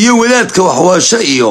iyo wadaadka waxwaasho iyo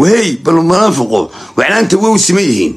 wahey bal munaafiqo wacnaanta way u siman yihiin.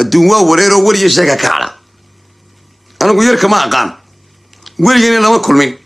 Adduun waa wareeroo weliya sheega ka hadha anigu yarka ma aqaan. Weligana lama kulmin.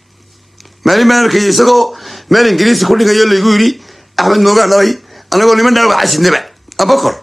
Maalin baan arkaya isagoo meel ingiriisi ku dhigayo laygu yidhi axmed moogaa dhalay anagoo niman dhaawaca sidnaba. Abakor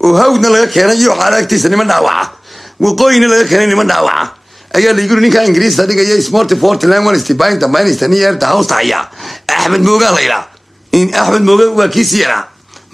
oo hawdna laga keenay iyo xaalaagtiisa niman dhaawaca waqooyina laga keenay niman dhaawaca ayaa laygu yidhi ninkaa ingiriista dhigaya sporty fortland wednesday bainta minista nin yeerta hawsta hayaa axmed moogaa la yidhaa axmed mooga waa kiisi yaraa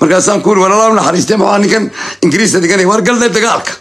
markaasaan ku uri war maxaa ninkan ingiriista dhiganay war galne dagaalka.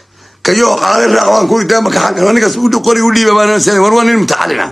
Kayo qaale raac waan ku uri daamaka xagga ninkaas qori u dhiiba baan war waa nin mutaxalina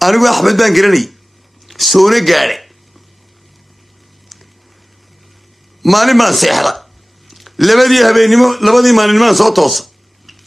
anigu axmed baan garanay soona gaadhe. Maalin baan seexda labadii habeennimo labadii maalinnimaan soo toosa.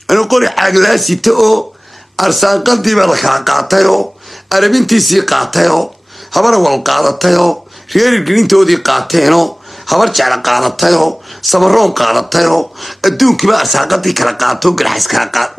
Anu qori caaglaasita oo arsaanqadiibaa la kala qaatayoo arabintiisii qaatayoo habar awal qaadatayoo reerigrintoodii qaateenoo habar jecla qaadatayoo samaroon qaadatayoo adduunkiiba arsaaqadii kala qaato garxas kala qaad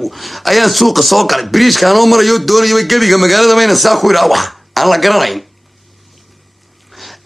ayaan suuqa soo galay biriishka anoo doonayaba gebiga magaalada mayna saa ku idhaa wax aan la garanayn.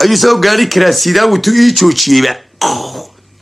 Ayuu sao gaari karaa sidaawutu ii joojiyeyba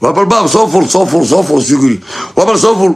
waa balbaab soo ful soo ful soo ful siguri waa bal soo ful.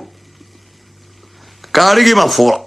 Gaarigii baan fuula.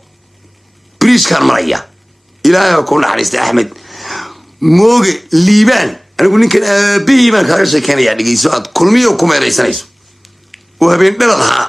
Biriishkaan maraya. Ilaahay ku naxariistay axmed mooge liibaan. Anigu ninkan aabihii baan kaaga sheekeynayaa dhegeyso aad kulmiyo ku meeraysanayso oo habeen dhalad ahaa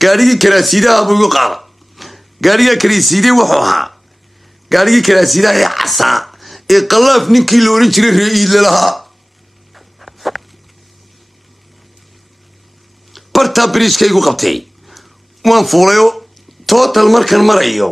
gaarigii karaasiidaha buu igu qaada. Gaarigaa karaasiide wuxuu ahaa. Gaarigii karaasiidaha ee casaa. Ee qallaaf ninkii la odhan jiray ree iidle lahaa. Bartaa biriishka igu qabtay. Waan fuulayo total markan marayo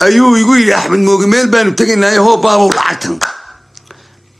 ayuu igu yidhi axmed mooge meel baanu tegaynaayo hoo baabow lacagtan.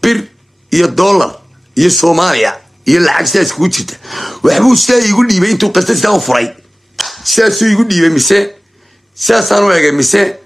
Bir iyo dollar iyo soomaaliya iyo lacag sidaas kugu jirta. Waxbuu sidaa iigu dhiibay intuu qasta sidaa u furay. Sidaasuu igu dhiibay mise? Sidaasaan u egay mise?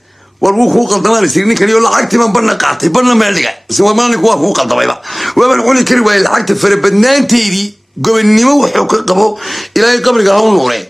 War wuu kuu qaldamaan isiri ninkan iyo lacagtii baan badna qaatay badna meel dhiga mise war maalinku waa kuu qaldamayba waabaan cuni kari waayay lacagta farabadnaanteydii gobonnimo wuxuu ka qabo ilaahay qabriga ha u nuuree.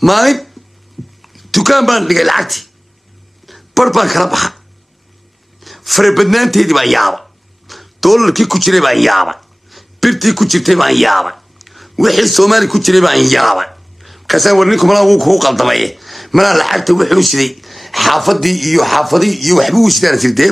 Maalin dukaan baan dhigay lacagtii. Bar baan kala baxa farabadnaanteedii baan yaaba doolarkii ku jiray baan yaaba birtii ku jirtay baan yaaba wixii soomaali ku jiray baan yaaba markaasaan war ninku malaa wuu kuu qaldamaye. Malaa lacagta wuxuu siday xaafadii iyo xaafadii iyo waxbuu sidaan sirtee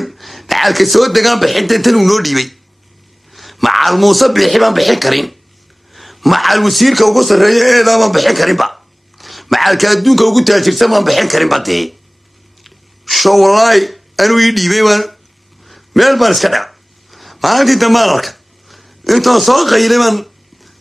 maxaalka soo degaan bixinta intan uu noo dhiibay. Macaal muuse biixi baan bixin karin. Macaal wasiirka ugu sarreeya eedaa baan bixin karinba macaalka adduunka ugu taajirsan baan bixin karinba dee sho anuu ii dhiibay baan meel baan iska dhaca maalintii dambaan arka intaan soo qaylay baan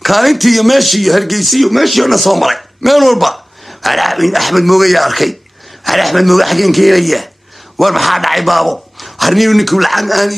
kaalintii iyo meeshii iyo hargeysi iyo meeshii o dhan soo maray. Meel walba. Axmed mooge yaa arkay. Har axmed mooge xaggeen keenaya war maxaa dhacay baabo? Harniyu ninku lacag aan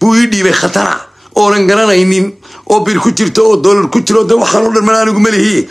buu ii dhiibay khatara. Oonan garanaynin. Oo bir ku jirto oo dollar ku jiro. De waxaan o dhan malaa anigu malihi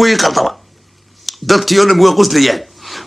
way qaltaba dadkii oo dhan way quslayaan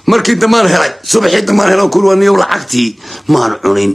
markii dambaan helay subaxii dambaan helay kul waa niyow lacagtii maan cunin.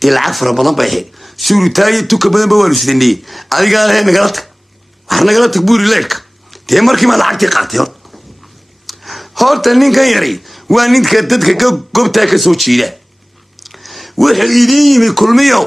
Dee lacag fara badan bay ahayd. Suuritaayo tuka badan ba waanu sidaniyey adigaa lehe nagala tag. Wax nagala tag buuri leerka dee markii maa lacagtii qaatay hor. Horta ninkan yari waa ninka dadka gobtaa ka soo jeeda wuxuu idin yimi kulmiyow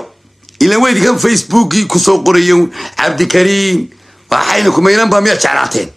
ila weydkan facebookii ku soo qorayo cabdikariim waxayna kumaynan baa miyaad jeclaateen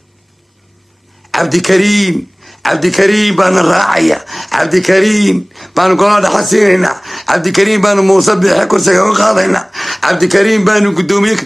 cabdikariim cabdikariim baana raacaya. Cabdikariim baanu golaa dhaxa siinaynaa cabdikariim baanu muuse biixe kursiga ka qaadaynaa cabdikariim baanu guddoomiye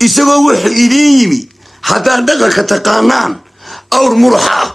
isagoo wuxuu idin yimi haddaad dhaqanka taqaanaan awr muraxa ah.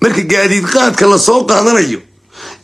Marka gaadiid qaadka la soo qaadanayo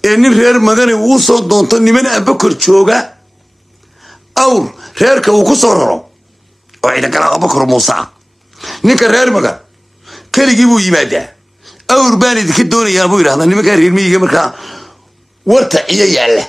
ee nin reer magani uu soo doonto niman abakor jooga awr reerka uu ku soo raro oo ciidagala abakor muuse ah ninka reer magan keligii buu yimaadaa. Awr baan idinka doonayaa buu yidhahdaa. Nimankaa reer miyiga markaa warta ciyo yaalla.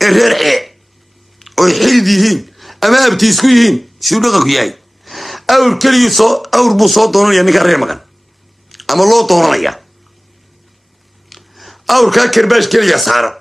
Ee reer cee oy xidid yihiin ama abti isku yihiin siduu dhaqanku yahay. Awr keligii soo awr buu soo doonanaya ninkaa reer magan ama loo doonanaya awrkaa karbaash keliya saara.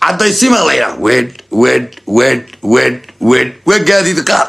Caddaysimaa la ydhaa wed wed wed wed wed waa gaadiid qaad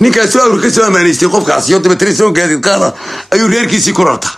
ninkaasu awr ka soo ammaanaystay qofkaas iyo dabeetana isagoo gaadiid qaada ayuu reerkiisii ku rartaa.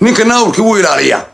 Ninkana awrkii wuu ilaaliyaa.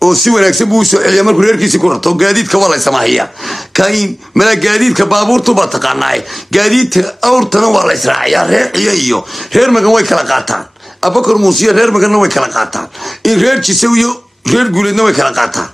Oo si wanaagsan buu u soo celiya markuu reerkiisii ku rarto gaadiidka waa laysamaahiyaa kain mala gaadiidka baabuurtu baa taqaanaaye. Gaadiidka awrtana waa la israaciyaa reer ciyo iyo reer magan way kala qaataan. Abakar muusiyo reer maganna way kala qaataan. In reer jisaw iyo reer guuleedna way kala qaataan.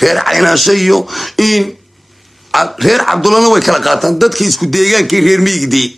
Reer caynaasho iyo in reer cabdullana way kala qaataan. Dadka isku deegaankii reer miigdee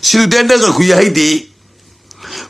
siduu dee dhaqanku yahay dee.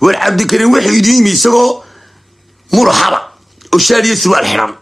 War cabdikariim wuxuu idin yimi isagoo muraxaba oo shaadiyo surwaal xidhan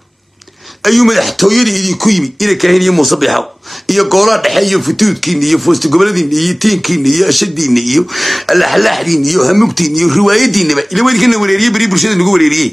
ayuu madaxtooyada idinku yimi ina kaahin iyo muuse bixaw iyo goolaa dhexe iyo futuudkiina iyo foosti goboladiina iyo tiinkiina iyo ashadiina iyo alaxlaaxdiina iyo hamugtiina iyo riwaayadiinaba ila wadikana wareeriye beri bulshada nagu wareeriyey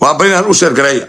waa barinaan u sheergareeya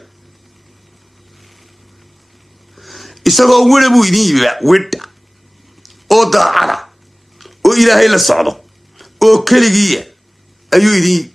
isagoo wera buu idin yimiba wedha oo daacada oo ilaahay la socdo oo keligiiya ayuu idin yimi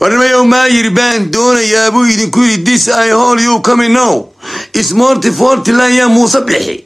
warnimayow maayir baan doonayaa buu idinku yidhi dis i hol you coming now. Ismorti fortilan yaa muuse bixi.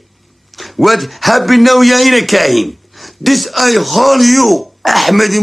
What happy now yaa ina kaahin? Dis i hol you axmed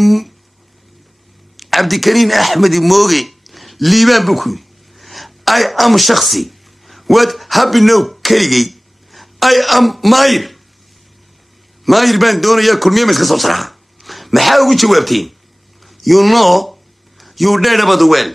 cabdikariin axmed mooge. Liibaan buu ku yidhi i am shaksi what happy now? Keligay i am maayir maayir baan doonayaa kulmiye ma iska soo saraxa. Maxaa ugu jawaabteen you know you dead about the well.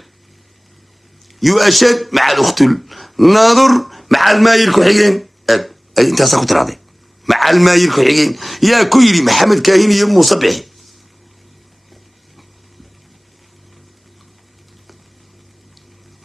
You ashad maca alukhtul naadur maca almaayir ku xigeen. Intaasaa ku tirahdeen maca almaayir ku xigeen. Yaa ku yidhi maxamed kaahin iyo muuse bixi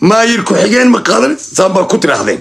maayir ku xigeen ma qaadan saan ku tirahdeen.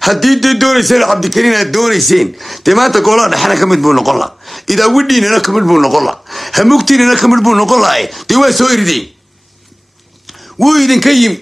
Haddii dee doonayseen cabdikariin aad doonayseen dee maanta goolaha dhexena ka mid buu noqon laha idaawidhiinana ka mid buu noqon laha hamugtiinana ka mid buu noqon laha dee waa soo erideen wuu idinka yimi.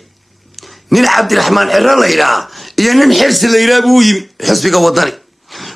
Nin cabdiraxmaan cero la yidhaha iyo nin xirsi la yidhaha buu yimi xisbiga wadani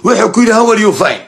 wuxuu ku yidhi how are you fine?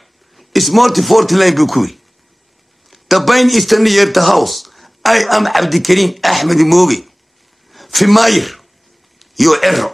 Smorty forty line buu ku yidhi. The bain eastern near the house. I am cabdikariin axmed mooge fimayir iyo cero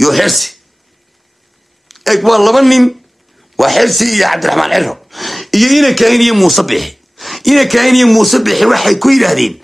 iyo xirsi eg waa laba nin waa xirsi iyo cabdiraxmaan cero iyo ina kaahin iyo muuse bixi. Ina kaahin iyo muuse bixi waxay ku yidhaahdeen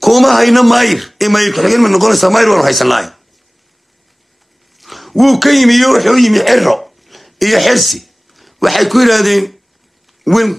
kuma hayno maayir ee maayir ku-xigeen ma noqonaysaa maayir waanu haysanaayo wuu ka yimi iyo wuxuu yimi cero iyo xirsi waxay ku yidhaahdeen win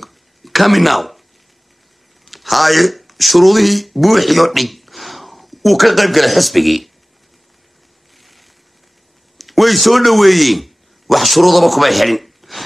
coming now. Haaye shuruudihii buuxiyo dhig wuu ka qayb galay xisbigii. Way soo dhoweeyeen. Wax shuruudaba kumay xidhin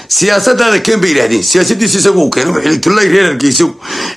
siyaasadaada keen bay yidhahdeen siyaasadiisa isagu uu keenay wuxuu tullay reer hargeysow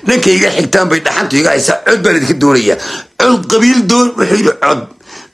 dhankay iga xigtaan bay dhaxantu iga haysaa. Cod baan idinka doonayaa cod qabiil doon wuxuu yidhi cod.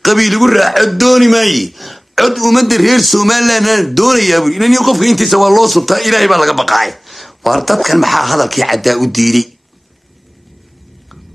Qabiil igu raac cod dooni maaye cod ummadda reer somalilandaan doonayaa buu inani qofka intiisa waa loo subtaa ilaahay baa laga baqaay waar dadkan maxaa hadalkii caddaa u diiday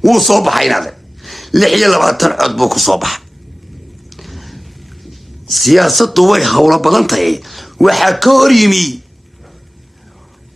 wuu soo baxay inaade lix iyo labaatan cod buu ku soo baxay. Siyaasaddu way howlo badan tahay. Waxaa ka hor yimi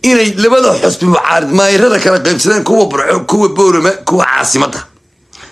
inay labada xusbi mucaarid maayirada kala qaybsadeen kuwa burco kuwa boorama kuwa caasimadda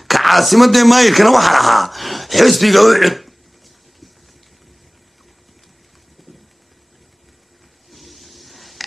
ka caasimadda ee maayirkana waxaa ahaa xusbiga u cud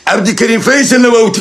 cabdikariim faysalna waa u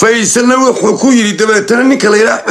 faysalna wuxuu ku yidhi dabeetana ninka la yidhaha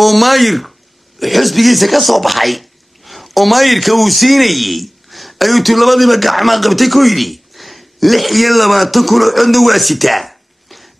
oo maayir xusbigiisa ka soo baxay. Oo maayirka uu siinayey ayuu tu labadiiba gacmaa qabtay ku yidhi lix iyo labaatan kun oo codna waa sitaa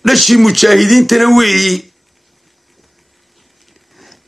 dhashii mujaahidiintana weeye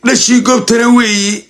dhashii goobtana weeye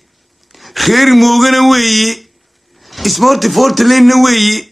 reer moogana weeye smorty fortlandna weeye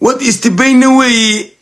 wad istibaynna weeye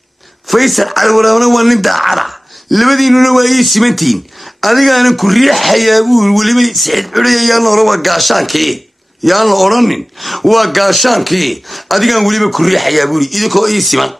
faysal caliwaraabna waa nin daacada labadiinuna waa ii simantihiin. Adigaanan ku riixayaa buu weliba siciid cudaya yaan la odhan waa gaashaankii. Yaan la odhanin waa gaashaankii. Adigaan weliba ku riixayaa buuri idinkoo ii siman.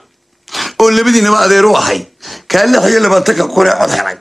Oo labadiinaba adeer u ahay. Kaa lix iyo labaatanka kun ee cod helay.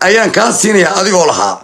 Ayaan kaa siinayaa adigoo lahaa.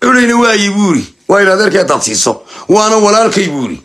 Cudayna waayi buuri waa in adeerka hadaad siiso waana walaalkay buuri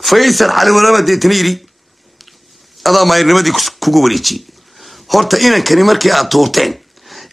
faysal cali waraaba deetana yidhi adaa maayirnimadii kugu wareejiyey horta inankani markii aad tuurteen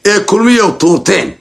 ee kulmiyow tuurteen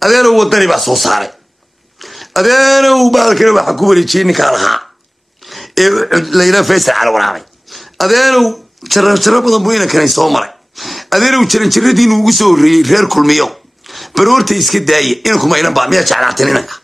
adeerow wadani baa soo saaray. Adeerow baalkana waxaa ku wareejiyey ninkaa lahaa. Ee layidhaha faysal cali waraabay adeerow jarab jarro badan buu inankani soo maray. Adeerow jaranjaradiinu ugu soo horreeyey reer kulmiyo baroorta iska daaya inanku maylan baa miyaa jeclaatan inanka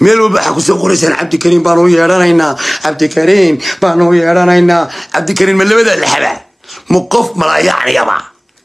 meel walba waxaa ku soo qoraysaan cabdikariin baanu yeedhanaynaa. Cabdikariin baanu yeedhanaynaa. Cabdikariin ma labadaa laxabaa ma qof malaayacniyaba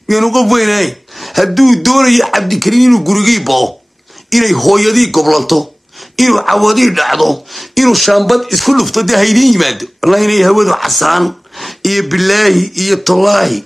yaanu qof weynayn hadduu doonayo cabdikariin inuu gurigii bao inay hooyadii goblanto inuu cawadii dhacdo inuu shaambad isku lufto dee haydiin yimaado. Wallahi inay hawadu casaan iyo bilaahi iyo tolaahi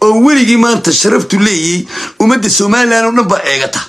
oo weligii maanta sharaftu leeyay ummadda somalilan oo dhan baa eegata.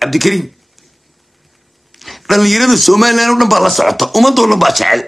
Cabdikariin dhallinyarada somalilan oo dhan baa la socota. Ummadoo dhan baa jecel.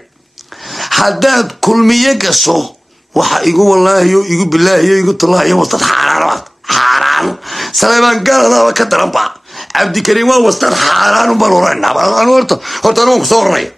Haddaad kulmiye gasho waxa igu wallaahiyo igu bilaahiyo igu tolaahiyo wastad xaaraan xaaraan saleebaan galadaba ka daran baa cabdikariin waa wastad xaaraan baan oranaa horta horta anu ku soo oranaya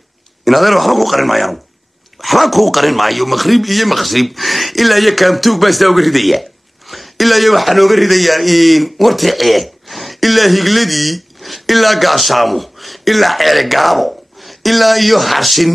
inadeer waxba kuu qarin maayo waxba kuu qarin maayo maqrib iyo maqrib ilaa iyo kaamtuug baan sidaa uga ridayaa. Ilaa iyo waxaan oga ridayaa wartii ceeg ilaa higladii ilaa gaashaamo ilaa ceelegaabo ilaa iyo harshin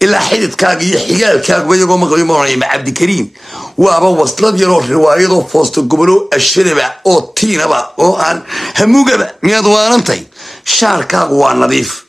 ilaa xididkaaga iyo xigaalkaaguba iyagoo maqlayo ma oranaya ma cabdikariin waaba waslad yaroo riwaayadoo foosto gobolo ashadaba oo tiinaba oo aan hamugaba miyaad waanantay? Shaarkaagu waa nadiif.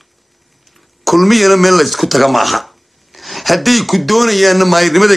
Kulmiyana meel laysku taga maaha. Hadday ku doonayaanna maayirnimada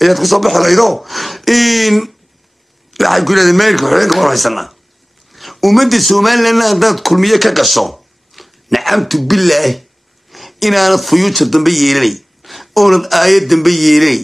ayaad ku soo bixi laydo? Waxay ku yidhahdeen maayirka xoreenka waan haysanaa. Ummadda somalilandna haddaad kulmiye ka gasho. Nacamtu bilaahi inaanad fuyuujar dambe yeelanay oonad aayad dambe yeelanay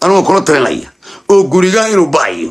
anuga kula talinaya oo gurigaa inuu ba'ayo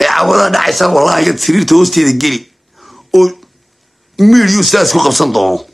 ee cawadaa dhacaysa wallahi yad siriirta hoosteeda geli oo miidiyu sidaas ku qabsan doono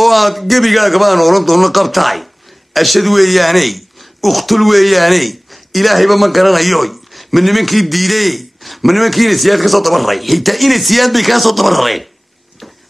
oo aad gebigaagabaan oran doono qabtaay ashad weeyaaney ukhtul weeyaaney ilaahayba ma garanayo ma nimankii diiday ma nimankii inay siyaad ka soo dabararay xitaa inay siyaad bay kaasoo dabarareen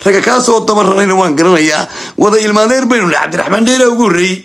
ragga kaasoo dabararayna waan garanayaa. Wada ilmaadeer baynu nahay cabdiraxmaan dheera ugu horreeyey.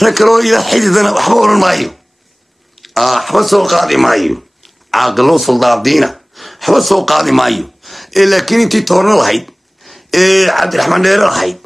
Rag kaloo ilaa xididana waxba oran maayo. Waxba soo qaadi maayo. Caaqilo soldaadiina. Waxba soo qaadi maayo. Ee laakiin intii toorno lahayd ee cabdiraxmaan dheere lahayd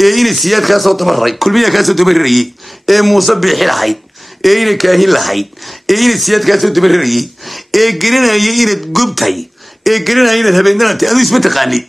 ee inay siyaad kaasoo dabararay kulmiya kaasoo dabararayey ee muuse biixi lahayd ee inay kaahin lahayd ee inay siyaad kaasoo dabararayey ee garanaya inaad gobtahay ee garanaya inaad habeendanatay aduu isma taqaanid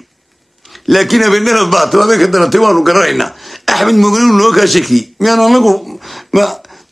laakiin habeendanad baata habeenka daratay waanu garanaynaa axmed moganinu noo kaa sheekiyey miyaanu anagu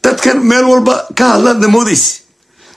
dadkan meel walba ka hadlaadna moodaysa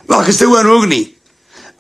wax kasta waanu ognay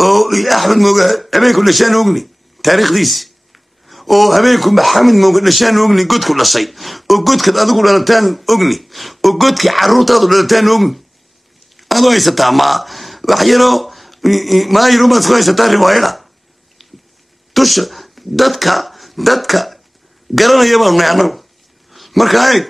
oo axmed moga habeenku dhashaan ogni taariikhdiisa oo habeenku maxamed mooga dhashaan ogni godku dhashay oo godkaad adigu dhalataan ogni oo godkii caruurtaadu dhalataan ogni u haysataa ma wax yaroo maayirumaad ku haysataa riwaayada dusha dadka dadka garanaya baanu nahay annagu marka eeg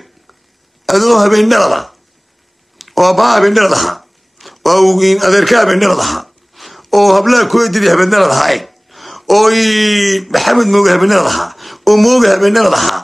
adoo habeen dhalad oo abbaa habeen dhalad ahaa oo adeerka habeen dhalad ahaa oo hablaha kuedidii habeen dhalad ahaa oo maxamed mooga habeenadad ahaa oo mooga habeenadad ahaa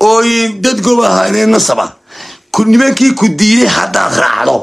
oo dad goba ahaa inee nasaba nimankii ku diiday haddaad raacdo.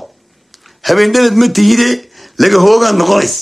Habeendhalad ma tihide laga hoogaad noqonays.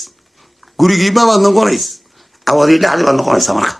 Gurigiimabaad noqonays. Cawadii dhacdi baad noqonaysaa marka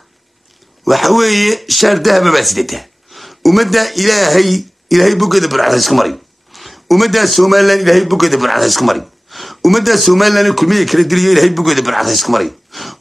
waxa weeye shaar dahaba baad sidataa ummadda ilaahay ilaahay bogeeda burcada isku mari ummaddaa somalilan ilaahay bogeeda burcada isku mari ummaddaa somalilan kulmiya kala diliyo ilaahay bogeeda burcada isku mari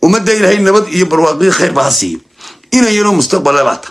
ummadda ilaahay nabad iyo barwaaqiyo khayr ba ha siiyo inan yaroo mustaqbal lebaata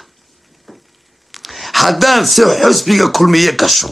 haddaad se xusbiga kulmiye gasho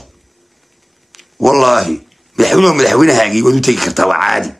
wallaahi madaxweynuhu madaxweynahaagii waad u tegi kartaa waa caadi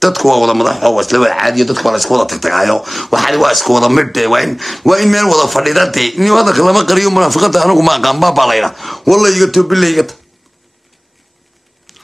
dadku waa wada madaxo waa isla wada caadiyo dadku waa la isku wada tagtagaayo. Waxaani waa isku wada midhe waa waa in meel wada fadhida dee in hadalka lama qariyo munaafiqada anigu ma aqaan baa baa layidhaa walla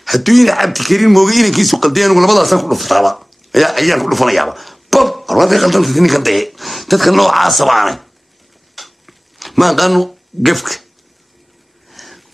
hadduu ina cabdikariin mooga inankiisu qalday anigu labadaasaan ku dhuftaaba. Ayaa ayaan ku dhufanayaaba. Bob arwaday qaldanta ninkan dee. Dadka noocaasa ma aqaano gafka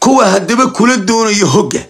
kuwa haddaba kula doonayo hogga.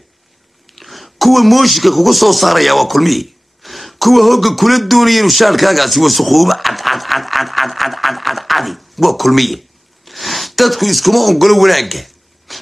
Kuwa mooshika kugu soo saaraya waa kulmihii kuwa hogga kula doonaya inuu shaarkaagaasi wasuquubo cadcadcadcadcadcadcadi waa kulmiye. Dadku iskuma ogolo wanaagga.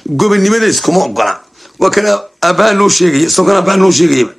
Gobonnimada iskuma ogola waa kana aabbaha noo sheegaya isagoo kan aabbaha noo sheegayaba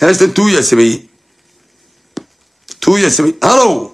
heestan tuuyaa sameeyey. Tuuyaa sameeyey. Hallow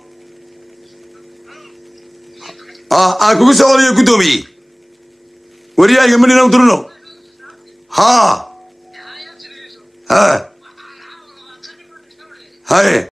aan kugu soo celiyo guddoomiye waryahayga ma dhinaw durno haa はい。